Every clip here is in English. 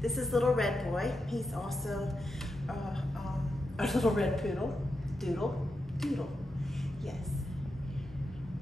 This is little red boy. He's also uh, um, a little red poodle. Doodle, doodle. Yes.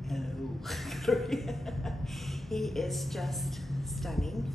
Hello. Oh. he is just stunning.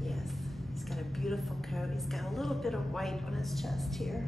Yes. He's got a beautiful coat. He's got a little bit of white on his chest here.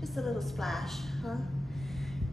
Just a little splash, huh?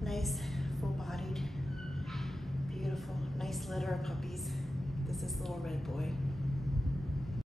Nice, full-bodied, beautiful, nice litter of puppies. This is little red boy.